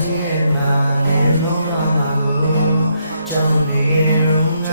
ကြီးတဲ့မှာနေမုံတော့မှာကိုကြောင်းနေရုံက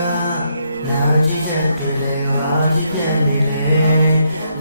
နာကြည့်ချက်တွေလဲကဘာကြီးပြတ်နေလဲ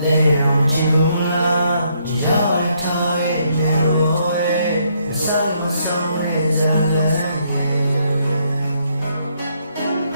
လဲအောင်ချီဘူးလားရောက်ရထားရဲ့မြေရောရဲ့အဆိုင်မဆုံးတဲ့ဇလန်ရဲ့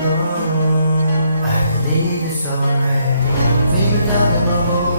Oh, I need this already. Maybe talk about more.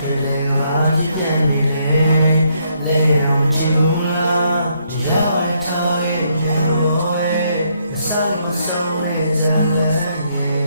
တွေလည်းကဘာကြီးပြတ်နေလေလဲအောင်ချီဘူးလားရောက်ရထားရဲ့မြေရောရဲ့အစားမဆုံးတဲ့ဇလန်ရဲ့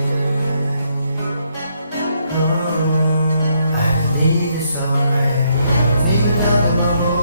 Oh, I need this already. Maybe down the mobile,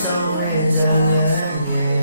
ဆုံးတဲ့ဇလန်ရဲ့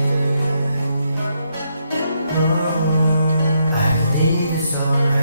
Oh, I need this already.